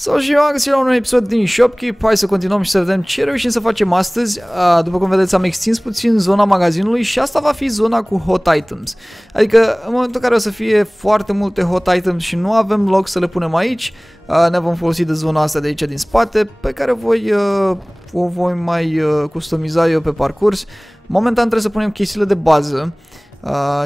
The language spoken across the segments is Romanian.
Sau și eu am găsit la un episod din Shopkeep, hai să continuăm și să vedem ce reușim să facem astăzi. Uh, după cum vedeți am extins puțin zona magazinului și asta va fi zona cu hot items. Adică în momentul în care o să fie foarte multe hot items și nu avem loc să le punem aici, uh, ne vom folosi de zona asta de aici din spate, pe care voi, uh, o voi mai uh, customiza eu pe parcurs. Momentan trebuie să punem chestiile de bază uh,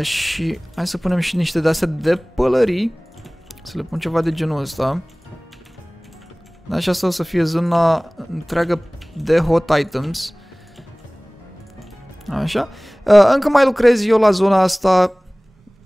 și hai să punem și niște de astea de pălării. Să le pun ceva de genul ăsta. Da, și asta o să fie zona întreagă de hot items. Așa. Uh, încă mai lucrez eu la zona asta,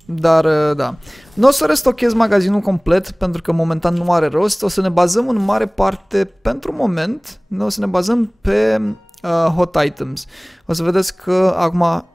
dar uh, da. Nu o să restochez magazinul complet, pentru că momentan nu are rost. O să ne bazăm în mare parte, pentru moment, nu o să ne bazăm pe uh, hot items. O să vedeți că acum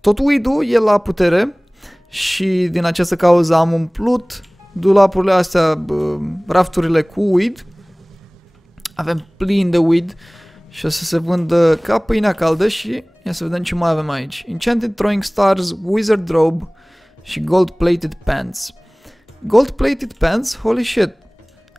tot weed e la putere și din această cauză am umplut dulapurile astea, uh, rafturile cu weed avem plin de weed și o să se vândă ca pâinea caldă și ia să vedem ce mai avem aici. Enchanted Throwing Stars, Wizard Robe și Gold Plated Pants. Gold Plated Pants? Holy shit!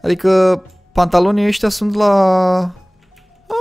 Adică pantalonii ăștia sunt la...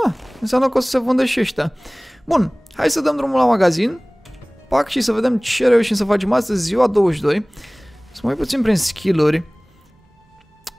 Ah, înseamnă că o să se vândă și ăștia. Bun, hai să dăm drumul la magazin. Pac și să vedem ce reușim să facem astăzi, ziua 22. Să mai puțin prin skill-uri.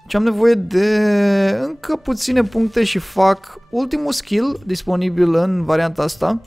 Și am nevoie de încă puține puncte și fac ultimul skill disponibil în varianta asta.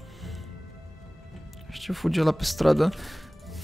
Și ce fuge la pe stradă.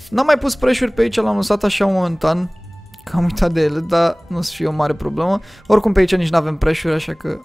N-am mai pus pressure pe aici, l-am lăsat așa momentan. Că am uitat de ele, dar nu o să fie o mare problemă. Oricum pe aici nici nu avem pressure, așa că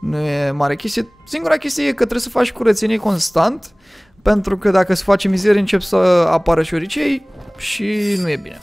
nu e mare chestie. Singura chestie e că trebuie să faci curățenie constant, pentru că dacă se face mizerie încep să apară șoricei și nu e bine.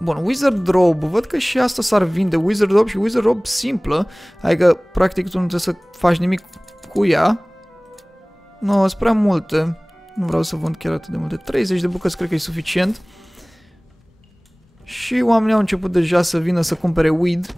Bun, Wizard Robe, văd că și asta s-ar vinde, Wizard Robe și Wizard Robe simplă, adică practic tu nu trebuie să faci nimic cu ea. Nu, sunt prea multe, nu vreau să vând chiar atât de multe, 30 de bucăți cred că e suficient. Și oamenii au început deja să vină să cumpere weed.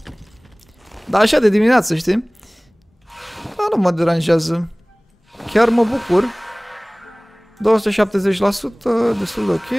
Dar așa de dimineață, știi? Dar nu mă deranjează. Chiar mă bucur. 270%, destul de ok.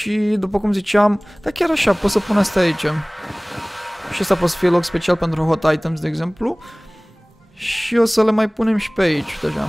Și după cum ziceam, dar chiar așa, pot să pun asta aici. Și asta poate să fie loc special pentru hot items, de exemplu. Și o să le mai punem și pe aici, deja.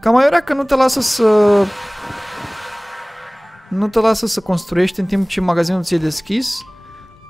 Cam mai că nu te lasă să... Nu te lasă să construiești în timp ce magazinul ți-e deschis.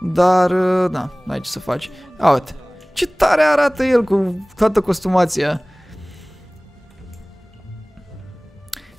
Dar, da, n-ai ce să faci. A, uite. Ce tare arată el cu toată costumația.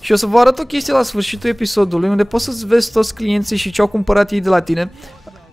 Și o să vă arăt o chestie la sfârșitul episodului unde poți să-ți vezi toți clienții și ce au cumpărat ei de la tine.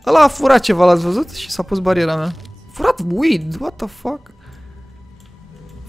Ăla a furat ceva, l-ați văzut? Și s-a pus bariera mea. Furat weed, what the fuck?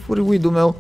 Furi weed-ul meu.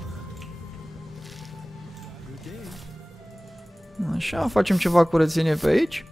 Așa, facem ceva curățenie pe aici.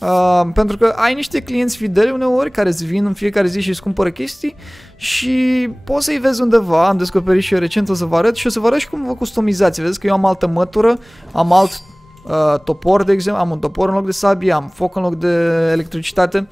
Uh, pentru că ai niște clienți fideli uneori care îți vin în fiecare zi și îți cumpără chestii și poți să-i vezi undeva, am descoperit și eu recent, o să vă arăt și o să vă arăt și cum vă customizați. Vedeți că eu am altă mătură, am alt uh, topor, de exemplu, am un topor în loc de sabie, am foc în loc de electricitate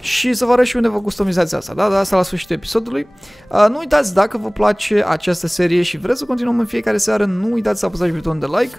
și să vă arăt și unde vă customizați asta, da? da asta la sfârșitul episodului. Uh, nu uitați, dacă vă place această serie și vreți să continuăm în fiecare seară, nu uitați să apăsați butonul de like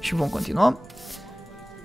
și vom continua.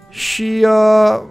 Și uh,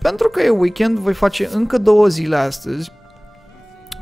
pentru că e weekend, voi face încă două zile astăzi.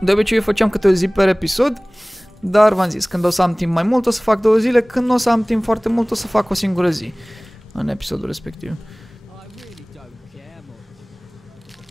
De obicei eu făceam câte o zi per episod, dar v-am zis, când o să am timp mai mult o să fac două zile, când o să am timp foarte mult o să fac o singură zi în episodul respectiv.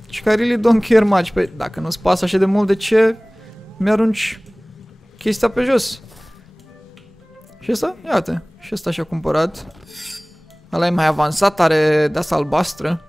Și care really don't care much. Păi dacă nu-ți pasă așa de mult, de ce mi-arunci chestia pe jos? Și asta? Iată. Și asta și-a cumpărat. Ăla e mai avansat, are de-asta albastră.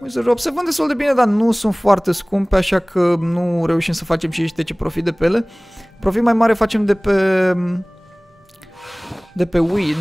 Wizard Rob se vând destul de bine, dar nu sunt foarte scumpe, așa că nu reușim să facem și ce profit de pe ele. Profit mai mare facem de pe... De pe weed.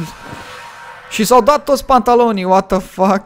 Și s-au dat toți pantalonii, what the fuck.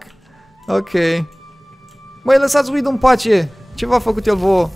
Ok. Măi, lăsați weed în pace. Ce v-a făcut el vouă?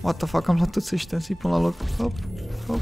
What the fuck, am luat toți ăștia, să-i pun la loc. Hop, hop.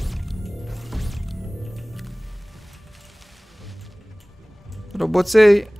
Roboței,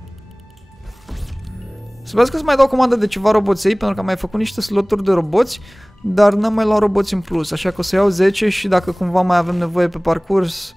să vezi că să mai dau comandă de ceva roboței, pentru că am mai făcut niște sloturi de roboți, dar n-am mai luat roboți în plus, așa că o să iau 10 și dacă cumva mai avem nevoie pe parcurs,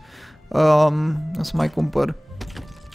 Um, o să mai cumpăr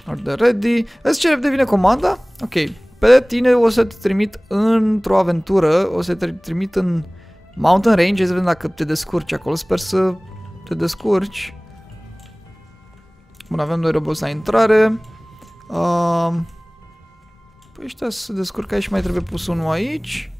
order ready. Îți ce devine comanda? Ok. Pe tine o să te trimit într-o aventură, o să te trimit în Mountain Range, să vedem dacă te descurci acolo. Sper să te descurci. Bun, avem doi roboți la intrare. Uh, păi ăștia să descurcă și mai trebuie pus unul aici.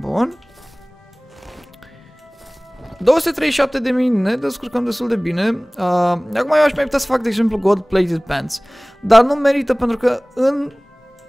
Bun. 237 de mii, ne descurcăm destul de bine. Uh, acum eu aș mai putea să fac, de exemplu, gold plated pants. Dar nu merită pentru că în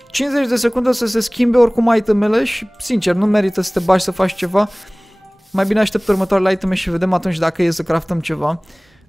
50 de secunde o să se schimbe oricum itemele și, sincer, nu merită să te bagi să faci ceva. Mai bine aștept următoarele iteme și vedem atunci dacă e să craftăm ceva.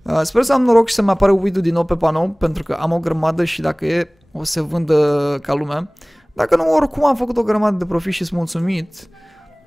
Uh, sper să am noroc și să mai apară Widow din nou pe panou, pentru că am o grămadă și dacă e, o să vândă ca lumea. Dacă nu, oricum am făcut o grămadă de profit și sunt mulțumit.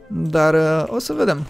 Dar uh, o să vedem.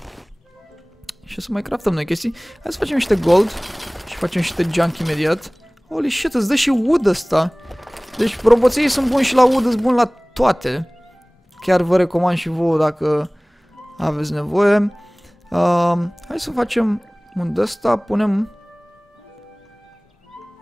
Și o să mai craftăm noi chestii. Hai să facem niște gold și facem niște junk imediat. Holy shit, îți dă și wood ăsta. Deci roboții sunt buni și la wood, sunt buni la toate. Chiar vă recomand și vouă dacă aveți nevoie. Uh, hai să facem un ăsta, punem...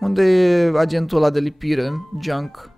Unde e agentul ăla de lipire? Junk.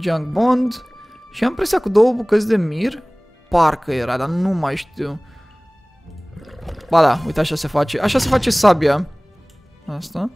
Junk Bond. Și am presia cu două bucăți de mir. Parcă era, dar nu mai știu. Ba da, uite așa se face. Așa se face sabia. Asta.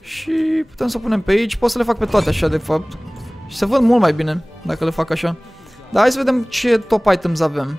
Și putem să o punem pe aici. Pot să le fac pe toate așa, de fapt. Și se văd mult mai bine dacă le fac așa. Dar hai să vedem ce top items avem.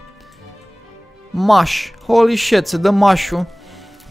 Mash. Holy shit, se dă mash-ul.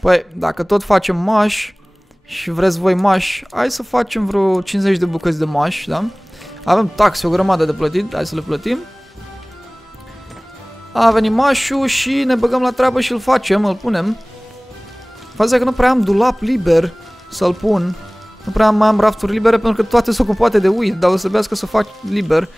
Păi, dacă tot facem mash și vreți voi mash, hai să facem vreo 50 de bucăți de mash, da? Avem taxe, o grămadă de plătit, hai să le plătim. A venit mașul și ne băgăm la treabă și îl facem, îl punem. Faza că nu prea am dulap liber să-l pun. Nu prea mai am rafturi libere pentru că toate sunt ocupate de uit, dar o să bească să fac liber.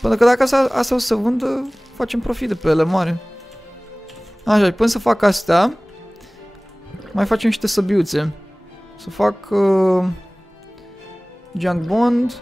Pentru că dacă asta, asta o să vândă, facem profit de pe ele mare. Așa, până să fac astea, mai facem niște săbiuțe. Să fac uh, Junk Bond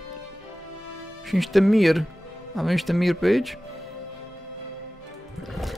și niște mir. Avem niște mir pe aici.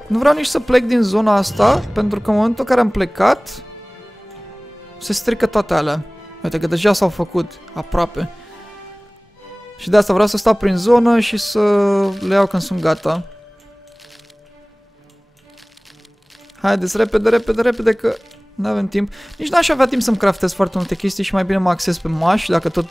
Nu vreau nici să plec din zona asta, pentru că în momentul în care am plecat, se strică toate alea. Uite că deja s-au făcut, aproape. Și de asta vreau să stau prin zonă și să le iau când sunt gata. Haideți, repede, repede, repede, că nu avem timp. Nici n-aș avea timp să-mi craftez foarte multe chestii și mai bine mă acces pe maș, dacă tot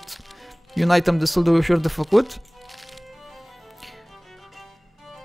e un item destul de ușor de făcut.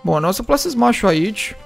Bun, o să plasez mașul aici.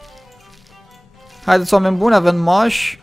Haideți, oameni buni, avem maș.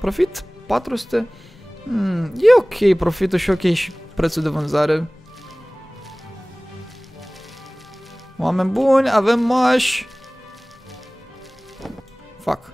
Profit 400. Hmm, e ok profitul și ok și prețul de vânzare. Oameni buni, avem maș. Fac.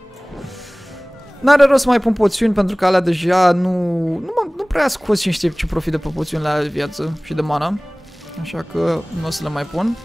N-are rost să mai pun poțiuni pentru că alea deja nu, nu, mă, nu prea scos și știu ce profit de pe poțiunile alea de viață și de mana. Așa că nu o să le mai pun.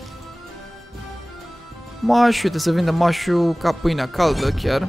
Maș, uite, se vinde mașul ca pâinea caldă chiar.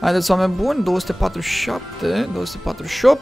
Haideți, oameni buni, 247, 248.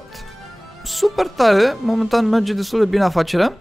Super tare, momentan merge destul de bine afacerea.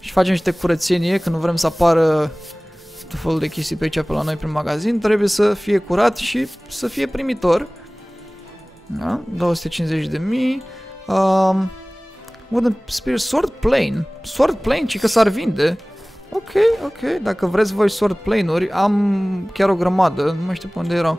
Și facem niște curățenie, că nu vrem să apară tot felul de chestii pe aici pe la noi prin magazin. Trebuie să fie curat și să fie primitor. Da? 250 de mii. Um, Wooden Spear Sword Plane. Sword Plane, ci că s-ar vinde. Ok, ok, dacă vreți voi sword plane-uri, am chiar o grămadă, nu mai știu pe unde erau.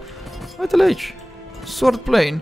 Uite-le aici. Sword plane.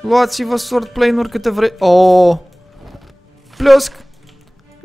Luați-vă sword plane-uri câte vrei. Oh! Plosc!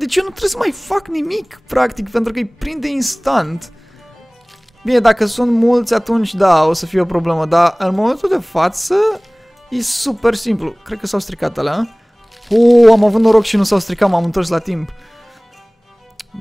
Deci eu nu trebuie să mai fac nimic, practic, pentru că îi prinde instant. Bine, dacă sunt mulți, atunci da, o să fie o problemă, dar în momentul de față e super simplu. Cred că s-au stricat alea. Oh, am avut noroc și nu s-au stricat, m-am întors la timp.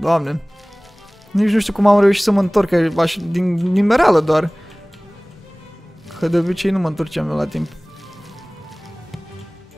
Doamne. Nici nu știu cum am reușit să mă întorc, aș, din nimereală doar. Că de obicei nu mă întorceam la timp.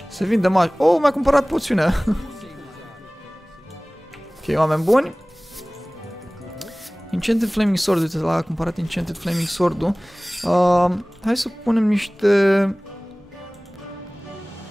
Se vinde mai. Oh, mi-a cumpărat poțiunea. ok, oameni buni. Enchanted Flaming Sword, uite, l-a cumpărat Enchanted Flaming Sword-ul. Uh, hai să punem niște...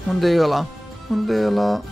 Unde e ăla? Unde e ăla?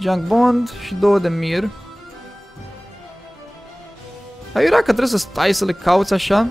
Junk Bond și două de Mir. Aiurea că trebuie să stai să le cauți așa.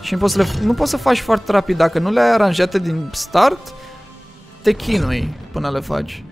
Și nu poți să, le, nu poți să faci foarte rapid. Dacă nu le-ai aranjate din start, te chinui până le faci.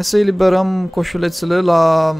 Hai să eliberăm coșulețele la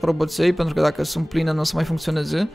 roboței, pentru că dacă sunt pline nu o să mai funcționeze.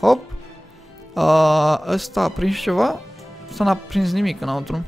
Hop. Uh, ăsta a prins ceva? Ăsta n-a prins nimic înăuntru.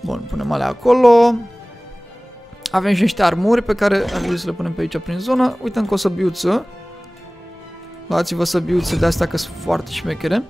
Bun, punem alea acolo. Avem și niște armuri pe care ar trebui să le punem pe aici prin zonă. Uite încă o săbiuță. Luați-vă săbiuțe de astea că sunt foarte șmechere.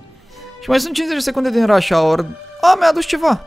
Și mai sunt 50 secunde din rush hour. A, mi-a adus ceva.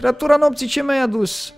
Creatura nopții, ce mi-a adus?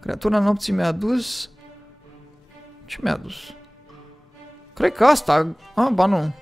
Creatura nopții mi-a adus... Ce mi-a adus? Cred că asta... Ah, ba nu.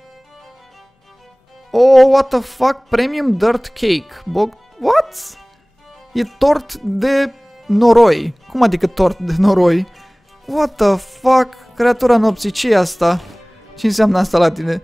Oh, what the fuck? Premium Dirt Cake. Bo what? E tort de noroi. Cum adică tort de noroi? What the fuck? Creatura nopții, ce e asta? Ce înseamnă asta la tine?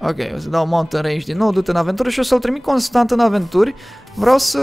Ok, o să dau Mountain Range din nou, du-te în aventuri și o să-l trimit constant în aventuri. Vreau să,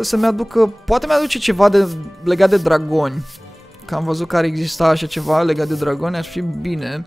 să-mi aducă, poate mi-aduce ceva de, legat de dragoni. Că am văzut că ar exista așa ceva legat de dragoni, ar fi bine.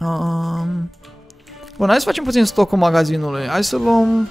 Um, bun, hai să facem puțin stocul magazinului. Hai să luăm...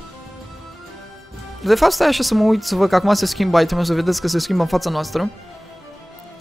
De fapt, stai așa să mă uit să văd că acum se schimbă itemul, să vedeți că se schimbă în fața noastră.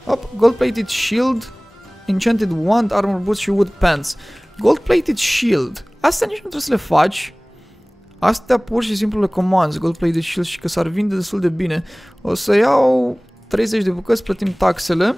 Hop, gold-plated shield, enchanted wand, armor boots și wood pants. Gold-plated shield. Astea nici nu trebuie să le faci. Astea pur și simplu le comanzi, gold-plated shield și că s-ar vinde destul de bine. O să iau 30 de bucăți, plătim taxele.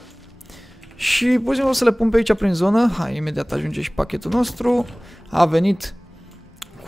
Și pur și simplu o să le pun pe aici prin zonă. Hai, imediat ajunge și pachetul nostru. A venit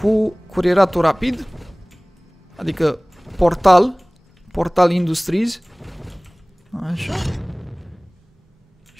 cu curieratul rapid. Adică portal. Portal Industries. Așa.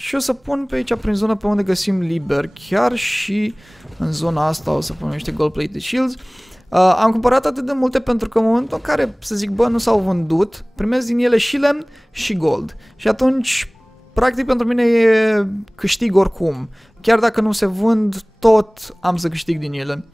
Și o să pun pe aici prin zonă pe unde găsim liber. Chiar și în zona asta o să pun niște gold plated shields. Uh, am cumpărat atât de multe pentru că în momentul în care, să zic, bă, nu s-au vândut, primesc din ele și lemn și gold. Și atunci, practic pentru mine e câștig oricum. Chiar dacă nu se vând, tot am să câștig din ele.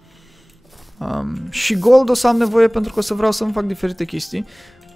Um, și gold o să am nevoie pentru că o să vreau să-mi fac diferite chestii.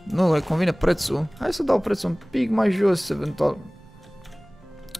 Nu, îi convine prețul. Hai să dau prețul un pic mai jos, eventual.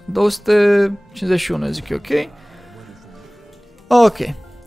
251, zic eu, ok. Ok,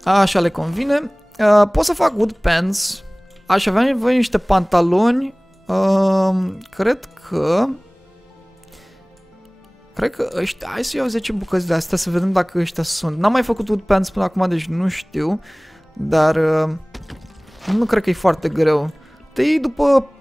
așa le convine. Uh, pot să fac wood pants. Aș avea nevoie niște pantaloni. Uh, cred că... Cred că ăștia... Hai să iau 10 bucăți de astea să vedem dacă ăștia sunt. N-am mai făcut wood pants până acum, deci nu știu. Dar... Uh, nu cred că e foarte greu. Te iei după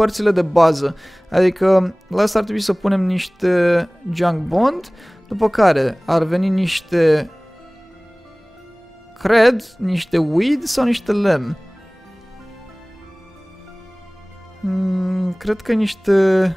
părțile de bază. Adică la asta ar trebui să punem niște junk bond, după care ar veni niște cred, niște weed sau niște lemn. Mm, cred că niște...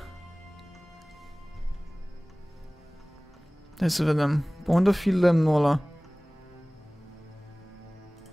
Hai să vedem. Pe unde fi lemnul ăla?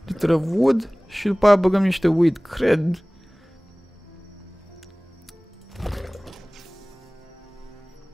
Litre wood și după aia băgăm niște weed. Cred.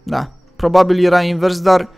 Da, probabil era invers, dar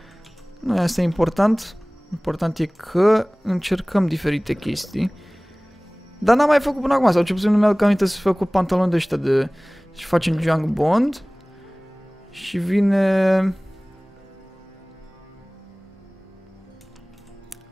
nu este important. Important e că încercăm diferite chestii. Dar n-am mai făcut până acum, sau ce puțin nu mi-aduc aminte să fac pantaloni de ăștia de... Și facem junk bond. Și vine...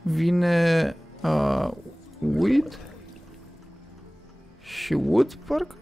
Vine... Uh, weed. Și wood, parcă?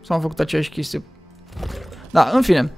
Sau am făcut aceeași chestie? Da, în fine.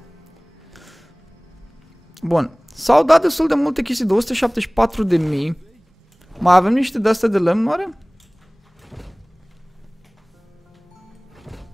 Bun. S-au dat destul de multe chestii, 274 de mii. Mai avem niște de astea de lemn, oare?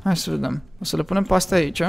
Hai să vedem. O să le punem pe astea aici.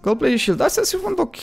Goldplay Shield. Astea se vând ok.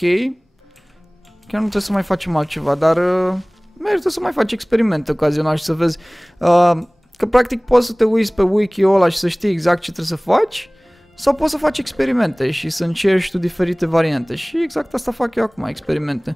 Chiar nu trebuie să mai facem altceva, dar uh, merită să mai faci experimente ocazional și să vezi uh, că practic poți să te uiți pe wiki-ul ăla și să știi exact ce trebuie să faci sau poți să faci experimente și să încerci tu diferite variante. Și exact asta fac eu acum, experimente.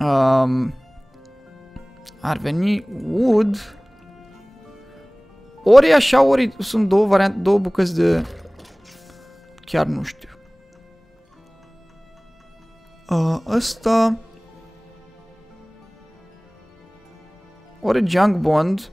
Um, ar veni wood. Ori așa, ori sunt două variante, două bucăți de... Chiar nu știu. Uh, ăsta... Ori junk bond.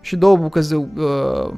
Și două bucăți de... Uh,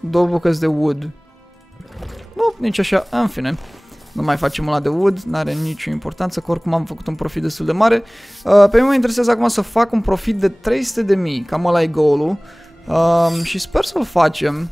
două bucăți de wood. Nu, nici așa, în fine. Nu mai facem ăla de wood, n-are nicio importanță, că oricum am făcut un profit destul de mare. Uh, pe mine mă interesează acum să fac un profit de 300 de mii, cam ăla e goal-ul. Uh, și sper să-l facem.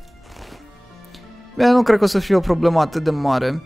Bine, nu cred că o să fie o problemă atât de mare.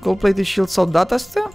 Gold Plated Shield s-au dat astea?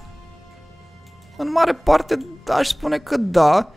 În mare parte aș spune că da.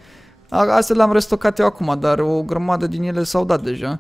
Astea le-am restocat eu acum, dar o grămadă din ele s-au dat deja.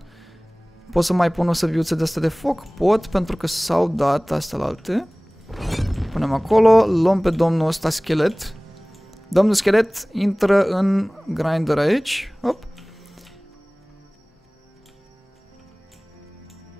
Pot să mai pun o săbiuță de astea de foc? Pot, pentru că s-au dat astea la alte. Punem acolo, luăm pe domnul ăsta schelet. Domnul schelet intră în grinder aici. Hop.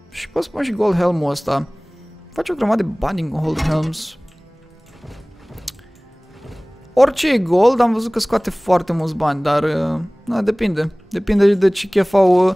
Și pot să pun și gold helmul ăsta. Face o grămadă de bani în gold helms. Orice e gold, am văzut că scoate foarte mulți bani, dar uh, na, depinde. Depinde de ce chef au uh,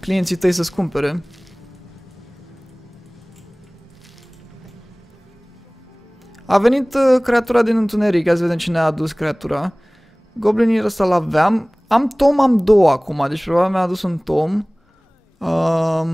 clienții tăi să-ți cumpere. A venit uh, creatura din întuneric, azi vedem cine a adus creatura. Goblinii ăsta l-aveam. Am tom, am două acum, deci probabil mi-a adus un tom. Uh,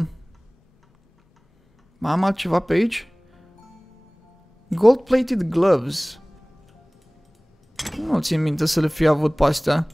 mai am altceva pe aici? Gold-plated gloves. Nu țin minte să le fi avut pe astea.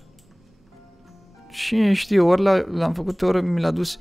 Și știu, ori le-am făcut, ori mi l-a dus.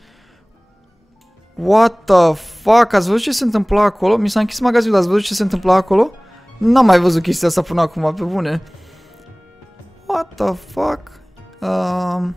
What the fuck? Ați văzut ce se întâmpla acolo? Mi s-a închis magazinul, ați văzut ce se întâmpla acolo? N-am mai văzut chestia asta până acum, pe bune. What the fuck? Um,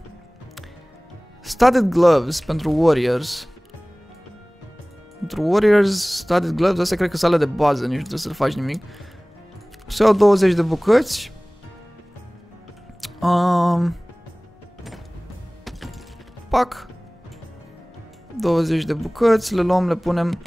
studded gloves pentru warriors. Pentru warriors, studded gloves, astea cred că sunt de bază, nici nu trebuie să faci nimic. Să iau 20 de bucăți. Um, pac. 20 de bucăți, le luăm, le punem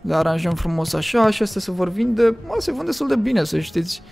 le aranjăm frumos așa și astea se vor vinde, mă, se vând destul de bine, să știți.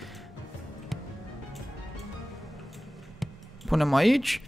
Punem aici.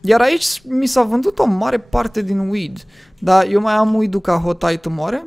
Iar aici mi s-a vândut o mare parte din weed. Dar eu mai am weed ca hot item, oare?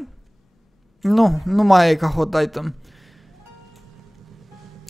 Nu, nu mai e ca hot item.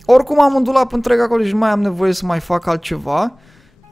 Oricum am un dulap întreg acolo și nu mai am nevoie să mai fac altceva.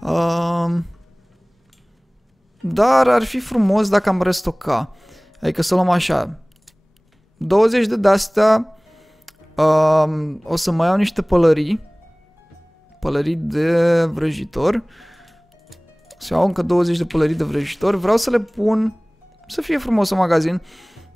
Uh, dar ar fi frumos dacă am restoca. Adică să luăm așa. 20 de de-astea. Um, o să mai iau niște pălării. Pălării de vrăjitor. Să iau încă 20 de pălării de vrăjitor. Vreau să le pun să fie frumos în magazin.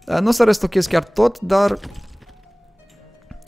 Uh, nu o să restochez chiar tot, dar...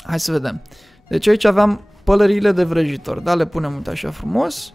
Hai să vedem. Deci aici aveam pălăriile de vrăjitor. Da, le punem uite așa frumos.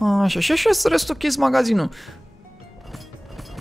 Așa, și așa să restochez magazinul.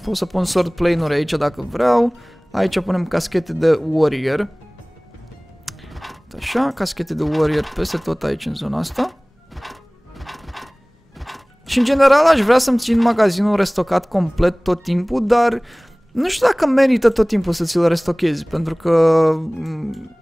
Pot să pun sword plane-uri aici dacă vreau. Aici punem caschete de warrior. Așa, caschete de warrior peste tot aici în zona asta. Și în general aș vrea să-mi țin magazinul restocat complet tot timpul, dar nu știu dacă merită tot timpul să ți-l restochezi, pentru că mm,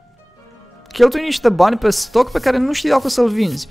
cheltui niște bani pe stoc pe care nu știi dacă o să-l vinzi.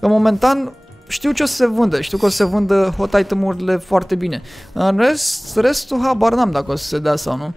Că momentan știu ce o să se vândă, știu că o să se vândă hot item-urile foarte bine. În rest, restul habar n-am dacă o să se dea sau nu.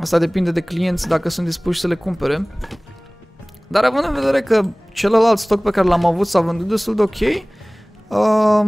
Asta depinde de clienți dacă sunt dispuși să le cumpere. Dar având în vedere că celălalt stoc pe care l-am avut s-a vândut destul de ok, uh,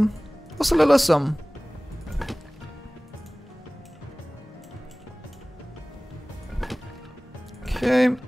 o să le lăsăm. Ok.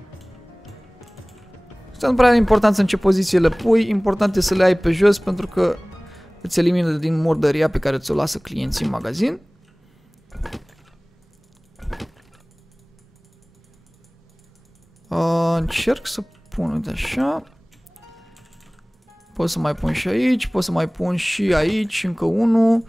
Asta nu prea are importanță în ce poziție le pui, important e să le ai pe jos pentru că îți elimină din murdăria pe care ți-o lasă clienții în magazin. Uh, încerc să pun, uite așa. Pot să mai pun și aici, pot să mai pun și aici, încă unul.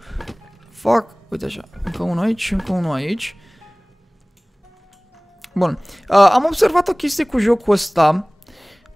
Fac, uite așa, încă unul aici, încă unul aici. Bun, uh, am observat o chestie cu jocul ăsta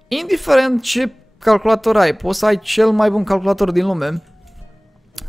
indiferent ce calculator ai, poți să ai cel mai bun calculator din lume,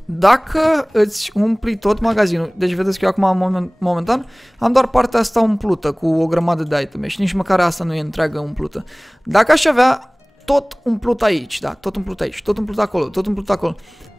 dacă îți umpli tot magazinul, deci vedeți că eu acum moment, momentan am doar partea asta umplută cu o grămadă de iteme și nici măcar asta nu e întreagă umplută. Dacă aș avea tot umplut aici, da, tot umplut aici, tot umplut acolo, tot umplut acolo,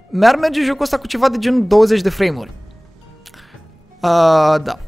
mi-ar merge jocul ăsta cu ceva de genul 20 de frame-uri. Uh, da.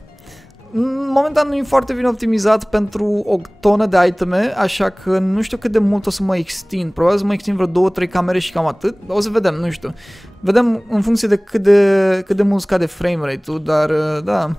Momentan nu e foarte bine optimizat pentru o tonă de iteme, așa că nu știu cât de mult o să mă extind. Probabil să mă extind vreo 2-3 camere și cam atât. O să vedem, nu știu. Vedem în funcție de cât de, cât de mult scade frame rate-ul, dar uh, da.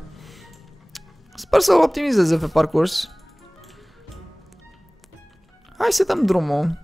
Sper să optimizeze pe parcurs. Hai să dăm drumul.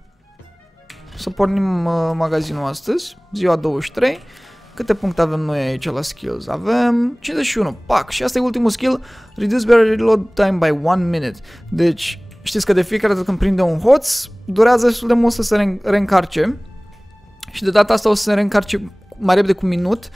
Să pornim uh, magazinul astăzi, ziua 23. Câte puncte avem noi aici la skills? Avem 51. Pac! Și asta e ultimul skill. Reduce barrel reload time by 1 minute. Deci, știți că de fiecare dată când prinde un hoț, durează destul de mult să se reîncarce. Și de data asta o să se reîncarce mai repede cu un minut.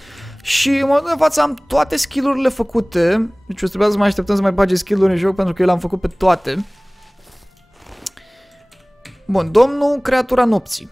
Și în momentul de față am toate skillurile făcute. Deci o să trebuia să mai așteptăm să mai bage skill-uri în joc pentru că eu le-am făcut pe toate. Bun, domnul creatura nopții.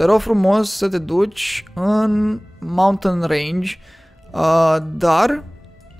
Te rog frumos să te duci în Mountain Range, uh, dar,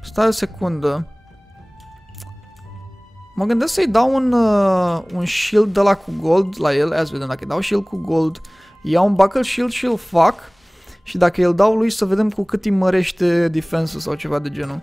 stai o secundă, mă gândesc să-i dau un, uh, un shield de la cu gold la el, azi vedem dacă îi dau shield cu gold, iau un buckle shield și îl fac și dacă îl dau lui să vedem cu cât îi mărește defense sau ceva de genul.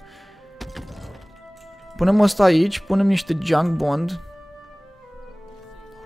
Punem asta aici, punem niște junk bond,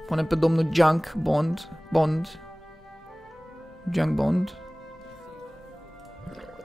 punem pe domnul junk bond, bond, junk bond,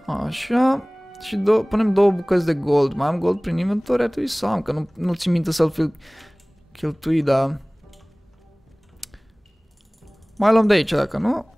Așa. Și do punem două bucăți de gold. Mai am gold prin inventory? Ar trebui să am, că nu, nu ți minte să-l fi cheltuit, dar... Mai luăm de aici, dacă nu.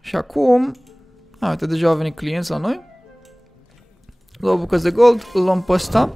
Și acum... A, uite, deja au venit clienți la noi. Două bucăți de gold, îl luăm pe ăsta.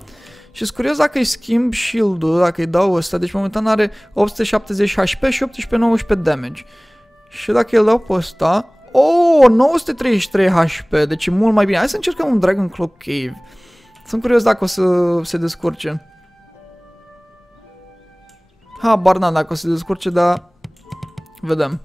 Și sunt curios dacă îi schimb shield-ul, dacă îi dau ăsta. Deci momentan are 870 HP și 1819 damage. Și dacă îl dau pe ăsta, Oh, 933 HP, deci e mult mai bine. Hai să încercăm un Dragon Cloak Cave. Sunt curios dacă o să se descurce. Habar n dacă o să se descurce, dar vedem.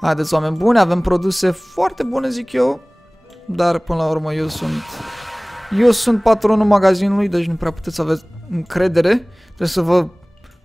Haideți, oameni buni, avem produse foarte bune, zic eu. Dar, până la urmă, eu sunt... Eu sunt patronul magazinului, deci nu prea puteți să aveți încredere. Trebuie să vă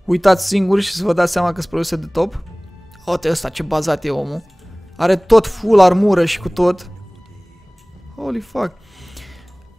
uitați singuri și să vă dați seama că sunt produse de top. Uite ăsta, ce bazat e omul. Are tot full armură și cu tot. Holy fuck.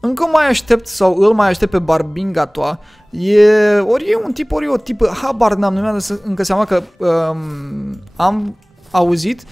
Încă mai aștept sau îl mai aștept pe Barbinga toa. E, ori e un tip, ori e o tipă. Habar n-am, nu mi-am încă seama că um, am auzit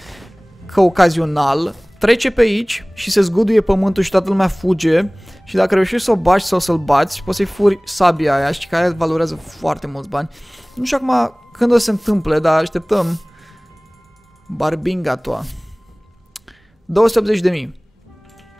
că ocazional trece pe aici și se zguduie pământul și toată lumea fuge și dacă reușești să o baci sau să-l bați, poți să-i furi sabia aia și că aia valorează foarte mulți bani. Nu știu acum când o să se întâmple, dar așteptăm. Barbinga toa. 280 de mii.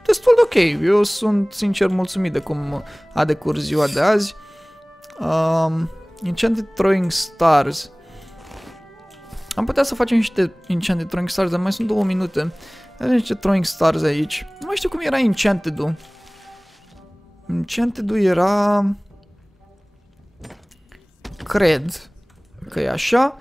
Destul de ok. Eu sunt sincer mulțumit de cum a decurs ziua de azi. Um, Enchanted Throwing Stars. Am putea să facem niște Enchanted Throwing Stars, dar mai sunt două minute. Avem niște Throwing Stars aici. Nu mai știu cum era Enchanted-ul. Enchanted-ul era... Cred că e așa.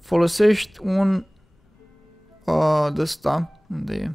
Folosești un Uh, de ăsta. Unde e?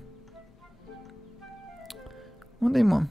unde e, mă?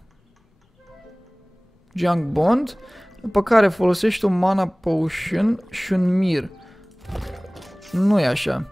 Junk Bond. După care folosești un Mana Potion și un Mir. Nu e așa.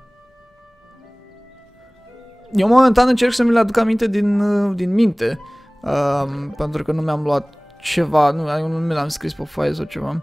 Eu momentan încerc să mi le aduc aminte din, uh, din minte. Uh, pentru că nu mi-am luat ceva, nu, nu mi l-am scris pe foaie sau ceva.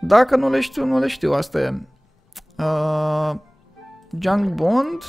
Dacă nu le știu, nu le știu, asta e. Uh, Junk Bond,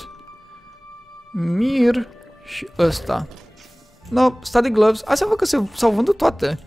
Mir și ăsta. No, study gloves. Astea văd că s-au vândut toate.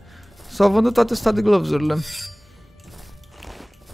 S-au vândut toate study gloves-urile.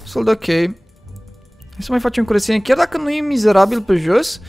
Sold ok. Hai să mai facem curățenie. Chiar dacă nu e mizerabil pe jos,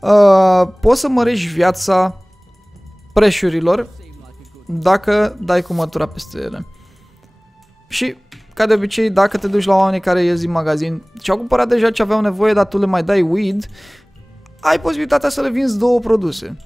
uh, poți să mărești viața preșurilor dacă dai cu mătura peste ele. Și ca de obicei, dacă te duci la oameni care ies din magazin și au cumpărat deja ce aveau nevoie, dar tu le mai dai weed, ai posibilitatea să le vinzi două produse.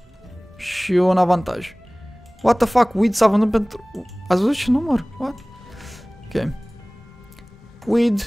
Și un avantaj. What the fuck, weed s-a vândut pentru... Ați văzut ce număr? What? Ok. Weed.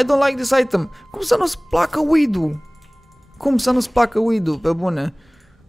I don't like this item. Cum să nu-ți placă weed-ul? Cum să nu-ți placă weed-ul, pe bune?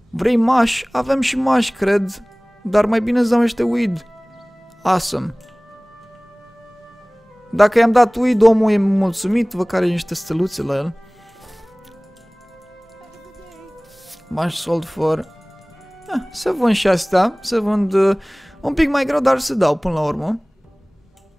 Vrei maș? Avem și maș, cred. Dar mai bine îți dăm niște weed. Awesome. Dacă i-am dat weed, omul e mulțumit, vă care niște steluțe la el. Mash sold for... Eh, se vând și astea, se vând uh, Un pic mai greu, dar se dau până la urmă.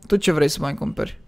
Tu ce vrei să mai cumperi?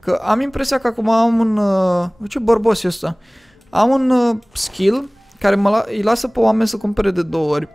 Că am impresia că acum am un... Uh, ce bărbos e ăsta? Am un uh, skill care mă la îi lasă pe oameni să cumpere de două ori.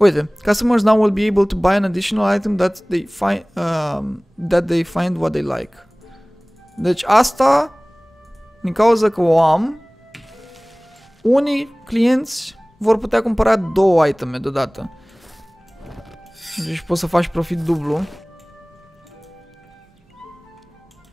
Uite, customers now will be able to buy an additional item that they find, uh, that they find what they like. Deci asta, din cauza că o am, unii clienți vor putea cumpăra două iteme deodată. Deci poți să faci profit dublu.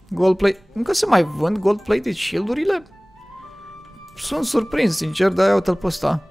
Gold plate. Încă se mai vând gold plated shield-urile? Sunt surprins, sincer, dar iau-te-l pe ăsta.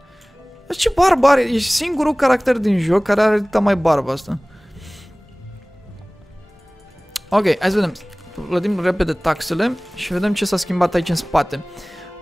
Ce barbă are? E singurul caracter din joc care are atâta mai barbă asta. Ok, hai să vedem. Plătim repede taxele și vedem ce s-a schimbat aici în spate.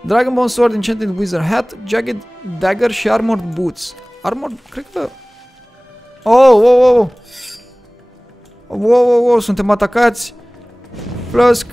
Dragon Bone Sword, Enchanted Wizard Hat, Jagged Dagger și Armored Boots. Armored, cred că... Oh, oh, oh, oh! Wow, wow, wow, suntem atacați! Flusk!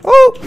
Oh!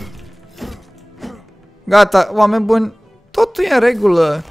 Gata, oameni buni, totul e în regulă.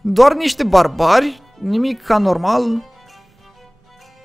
Doar niște barbari, nimic ca normal.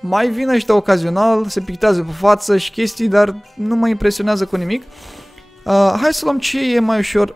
Mai vin ăștia ocazional, se pictează pe față și chestii, dar nu mă impresionează cu nimic. Uh, hai să luăm ce e mai ușor.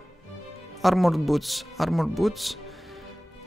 Armor Boots. Armor Boots.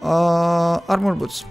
Uh, armor Boots.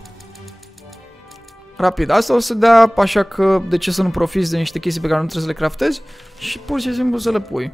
Rapid. Asta o să dea, așa că de ce să nu profiți de niște chestii pe care nu trebuie să le craftezi și pur și simplu să le pui.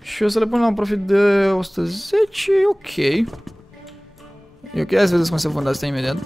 Și o să le pun la un profit de 110, e ok. E ok, hai să vedeți cum se vând asta imediat.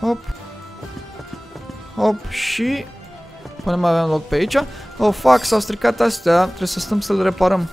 Hop. Hop și... Până mai avem loc pe aici. Oh, fac, s-au stricat astea. Trebuie să stăm să le reparăm.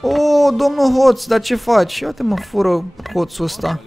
Oh, domnul Hoț, dar ce faci? Ia te mă fură hoțul ăsta.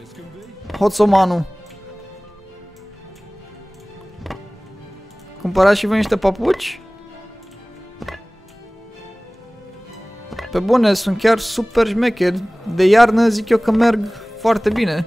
Hoțomanul. Cumpărați și voi niște papuci? Pe bune, sunt chiar super șmecheri. De iarnă zic eu că merg foarte bine.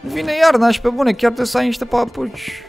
Vine iarna și pe bune, chiar trebuie să ai niște papuci.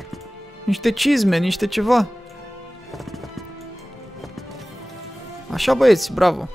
Niște cizme, niște ceva. Așa băieți, bravo.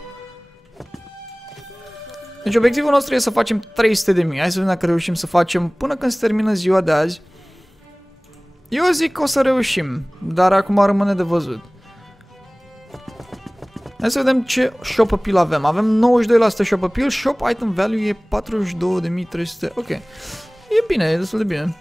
Deci obiectivul nostru este să facem 300 de mii. Hai să vedem dacă reușim să facem până când se termină ziua de azi. Eu zic că o să reușim, dar acum rămâne de văzut. Hai să vedem ce shop appeal avem. Avem 92% shop appeal, shop item value e 42.300. Ok. E bine, e destul de bine.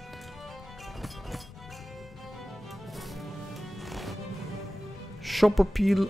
Shop appeal.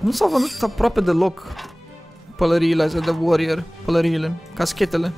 Nu s-au vândut aproape deloc pălăriile astea de warrior, pălăriile, caschetele.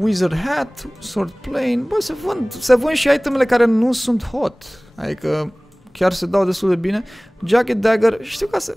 Wizard Hat, Sword Plane, bă, se vând, se vând și itemele care nu sunt hot, adică chiar se dau destul de bine. Jacket Dagger, știu ca să...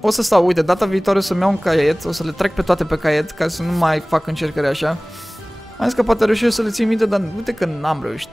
O să stau, uite, data viitoare o să-mi iau un caiet, o să le trec pe toate pe caiet, ca să nu mai fac încercări așa. Am zis că poate reușesc să le țin minte, dar uite că n-am reușit.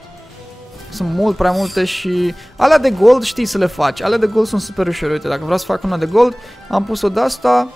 Sunt mult prea multe și... Alea de gold știi să le faci, alea de gold sunt super ușor, uite, dacă vreau să fac una de gold, am pus-o de asta,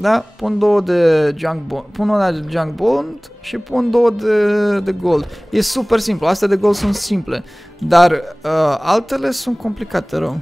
da? Pun două de junk bond, pun una de junk bond și pun două de, de gold. E super simplu, astea de gold sunt simple, dar uh, altele sunt complicate rău.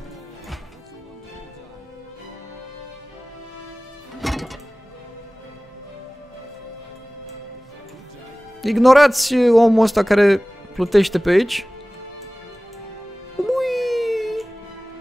Ignorați omul ăsta care plutește pe aici.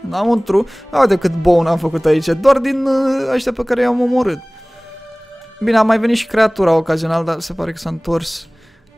N-am un tru. de cât bun am făcut aici. Doar din uh, ăștia pe care i-am omorât. Bine, a mai venit și creatura ocazional, dar se pare că s-a întors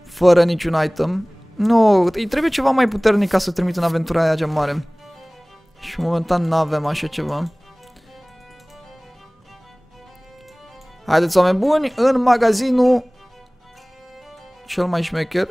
fără niciun item. Nu, îi trebuie ceva mai puternic ca să trimit în aventura aia cea mare. Și momentan nu avem așa ceva. Haideți, oameni buni, în magazinul cel mai șmecher.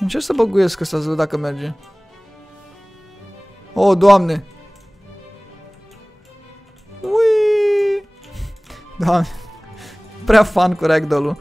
Încerc să băguiesc ăsta să văd dacă merge. Oh, doamne! Ui! Doamne! Prea fan cu ragdoll-ul.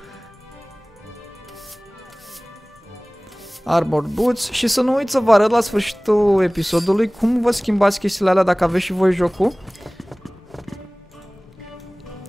Armor Boots și să nu uit să vă arăt la sfârșitul episodului cum vă schimbați chestiile alea dacă aveți și voi jocul.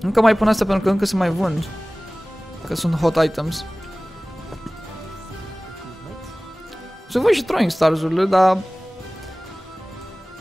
Încă mai pun asta pentru că încă se mai vând. Că sunt hot items. Se vând și Throwing Stars-urile, dar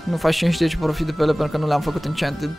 Nu faci 510 profit de pe ele pentru că nu le-am făcut enchanted.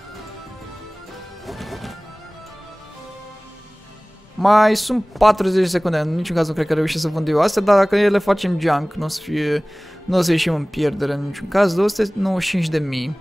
Mai sunt 40 secunde, în niciun caz nu cred că reușesc să vând eu astea, dar dacă ele facem junk, nu o să fie, nu o să ieșim în pierdere în niciun caz, 295 de mii.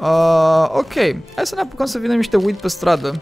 Uh, ok, hai să ne apucăm să vedem niște weed pe stradă.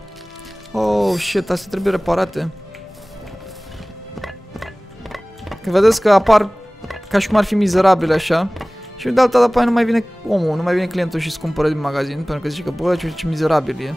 Oh, shit, astea trebuie reparate. Că vedeți că apar ca și cum ar fi mizerabile așa. Și de alta dată nu mai vine omul, nu mai vine clientul și îți cumpără din magazin, pentru că zice că bă, ce, ce mizerabil e.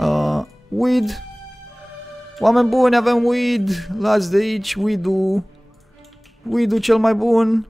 Uh, weed. Oameni buni, avem weed. Lați de aici, weed-ul. Weed-ul cel mai bun.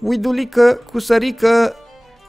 Weed-ulică cu sărică.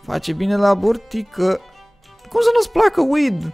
Face bine la burtică. Cum să nu-ți placă weed?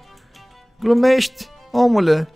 Glumești, omule.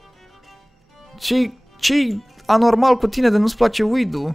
ce ce anormal cu tine de nu-ți place weed-ul?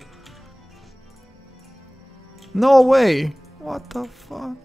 No way! What the fuck?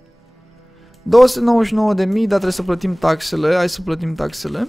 299 de mii, dar trebuie să plătim taxele. Hai să plătim taxele.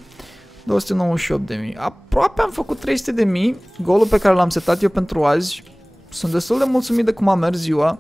298 de mii. Aproape am făcut 300 de mii. Golul pe care l-am setat eu pentru azi. Sunt destul de mulțumit de cum a mers ziua.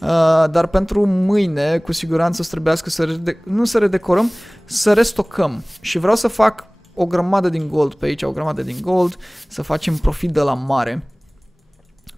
Uh, dar pentru mâine, cu siguranță o să trebuiască să nu să redecorăm, să restocăm. Și vreau să fac o grămadă din gold pe aici, o grămadă din gold, să facem profit de la mare.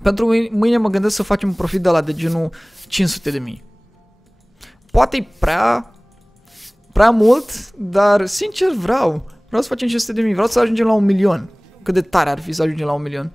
Pentru mâine mă gândesc să facem un profit de la de genul 500 de mii. Poate e prea, prea mult, dar sincer vreau. Vreau să facem 500 de mii, vreau să ajungem la un milion. Cât de tare ar fi să ajungem la un milion.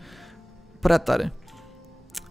Prea tare.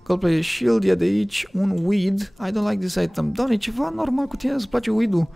Coldplay Shield e de aici, un weed. I don't like this item. Doamne, e ceva normal cu tine să-ți place weed-ul.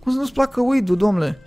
Cum să nu-ți placă weed-ul, domnule?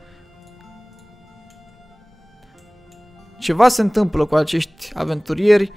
Ceva se întâmplă cu acești aventurieri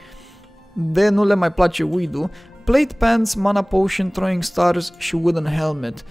de nu le mai place weed-ul. Plate pants, mana potion, throwing stars și wooden helmet.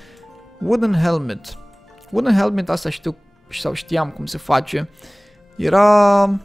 Wooden helmet. Wooden helmet asta știu sau știam cum se face. Era...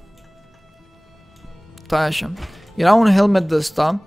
Stai așa. Era un helmet de ăsta.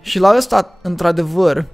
Și la ăsta, într-adevăr,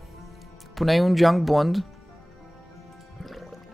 puneai un junk bond.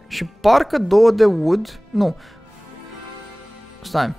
Și parcă două de wood. Nu. Stai.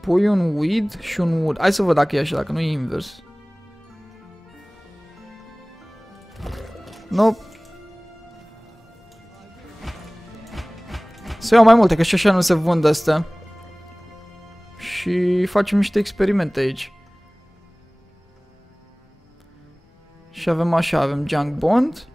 Pui un weed și un wood. Hai să văd dacă e așa, dacă nu e invers. Nope. Să iau mai multe, că și așa nu se vând astea. Și facem niște experimente aici. Și avem așa, avem junk bond.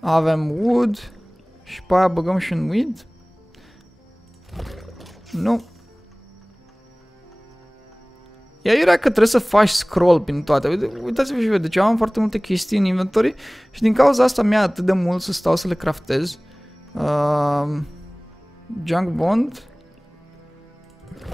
Avem wood. Și pe aia băgăm și un weed. Nu. Ea era că trebuie să faci scroll prin toate. Uitați-vă și vedeți, eu am foarte multe chestii în inventory și din cauza asta mi-a atât de mult să stau să le craftez. Uh, junk Bond.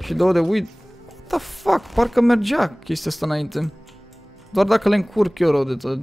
Și două de weed. What the fuck? Parcă mergea chestia asta înainte. Doar dacă le încurc eu rău de tot.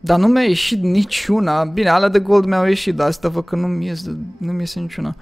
Dar nu mi-a ieșit niciuna. Bine, alea de gold mi-au ieșit, dar asta văd că nu-mi iese, nu iese niciuna.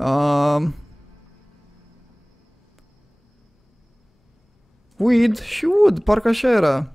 Uh, weed și wood, parcă așa era.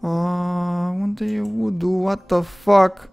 Uh, unde e wood What the fuck?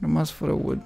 Rămas fără wood.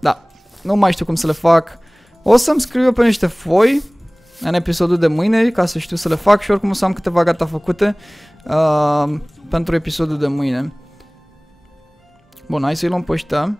Da, nu mai știu cum să le fac. O să-mi scriu eu pe niște foi în episodul de mâine ca să știu să le fac și oricum o să am câteva gata făcute uh, pentru episodul de mâine. Bun, hai să-i luăm pe ăștia.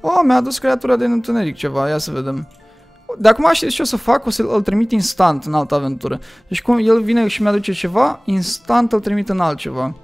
Oh, mi-a adus creatura de întuneric ceva, ia să vedem. De acum știți ce o să fac? O să îl trimit instant în altă aventură. Deci cum el vine și mi-aduce ceva, instant îl trimit în altceva.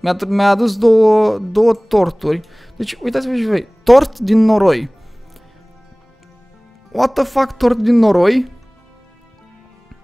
Mi-a mi adus două, două torturi. Deci uitați-vă și voi. Tort din noroi. What the fuck, tort din noroi?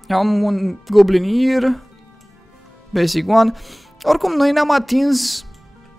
Am un goblin ear. Basic one. Oricum, noi ne-am atins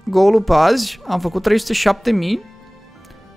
golul pe azi. Am făcut 307.000.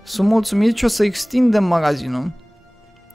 Sunt mulțumit și o să extindem magazinul.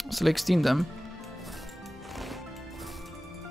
O să le extindem.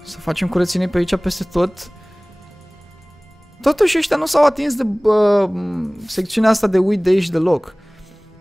Să facem curățenie pe aici peste tot. Totuși ăștia nu s-au atins de uh, secțiunea asta de uit de aici deloc.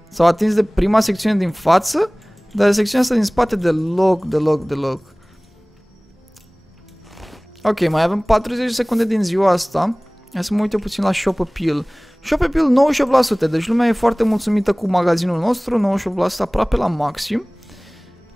S-au atins de prima secțiune din față Dar secțiunea asta din spate deloc, deloc, deloc. Ok, mai avem 40 secunde din ziua asta. Hai să mă uit puțin la Shop Appeal. Shop Appeal 98%, deci lumea e foarte mulțumită cu magazinul nostru, 98% aproape la maxim.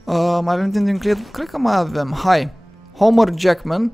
Uh, mai avem timp din client, cred că mai avem. Hai, Homer Jackman,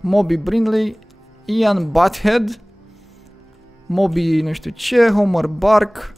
Moby Brindley, Ian Butthead, Moby nu știu ce, Homer Bark.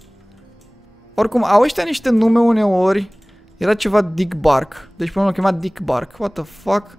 Oricum, au ăștia niște nume uneori. Era ceva Dick Bark. Deci pe l chemat Dick Bark. What the fuck?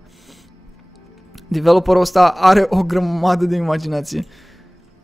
Developerul ăsta are o grămadă de imaginație.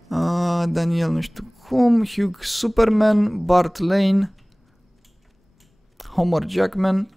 Uh, Daniel nu știu cum, Hugh Superman, Bart Lane, Homer Jackman.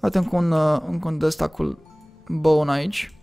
Uite încă un, uh, încă un de cu bone aici.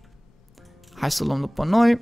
Hai să luăm după noi.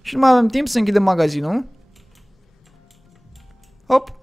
Și nu mai avem timp să închidem magazinul. Hop.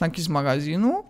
S-a închis magazinul.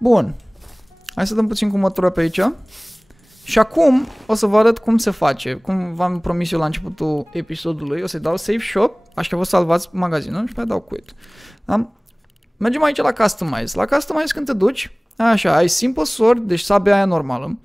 Bun. Hai să dăm puțin cu mătură pe aici. Și acum o să vă arăt cum se face. Cum v-am promis eu la începutul episodului. O să-i dau save shop. Așa că vă salvați magazinul și mai dau quit. Da? Mergem aici la customize. La customize când te duci, așa, ai simple sword, deci sabia aia normală.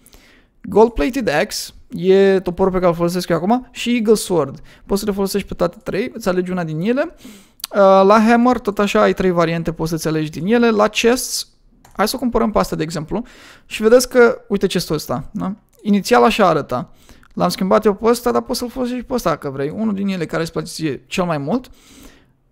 Gold plated axe, e toporul pe care îl folosesc eu acum, și Eagle Sword. Poți să le folosești pe toate trei, îți alegi una din ele. Uh, la Hammer, tot așa, ai trei variante, poți să-ți alegi din ele. La Chests, hai să o cumpărăm pe asta, de exemplu, și vedeți că, uite chestul ăsta, da? Inițial așa arăta. L-am schimbat eu pe ăsta, dar poți să-l folosești pe ăsta dacă vrei. Unul din ele care îți place cel mai mult.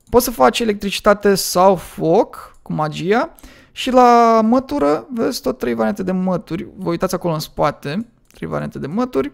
Poți să faci electricitate sau foc cu magia. Și la mătură, vezi tot trei variante de mături. Vă uitați acolo în spate, trei variante de mături.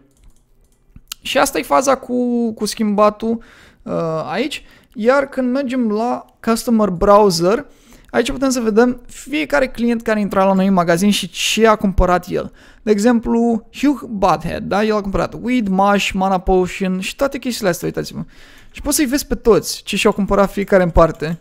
Și asta e faza cu, cu schimbatul uh, aici. Iar când mergem la Customer Browser, aici putem să vedem fiecare client care intra la noi în magazin și ce a cumpărat el. De exemplu, Hugh Butthead, da? El a cumpărat Weed, Mash, Mana Potion și toate chestiile astea, uitați-vă. Și poți să-i vezi pe toți ce și-au cumpărat fiecare în parte.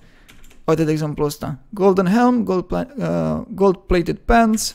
Uite de exemplu ăsta. Golden Helm, gold, pla uh, gold Plated Pants.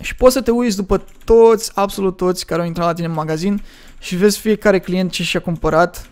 Și poți să te uiți după toți, absolut toți care au intrat la tine în magazin și vezi fiecare client ce și-a cumpărat.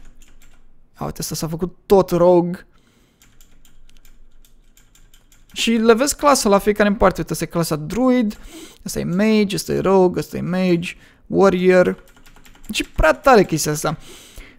A, uite, asta s-a făcut tot rogue. Și le vezi clasa la fiecare în parte. Uite, asta e clasa Druid, asta e Mage, asta e Rogue, asta e Mage, Warrior. Și prea tare chestia asta.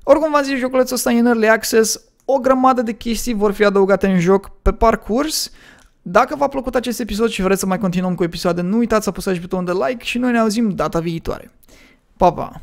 Oricum v-am zis, joculețul ăsta e în Early Access, o grămadă de chestii vor fi adăugate în joc pe parcurs. Dacă v-a plăcut acest episod și vreți să mai continuăm cu episoade, nu uitați să apăsați butonul de like și noi ne auzim data viitoare. Pa, pa!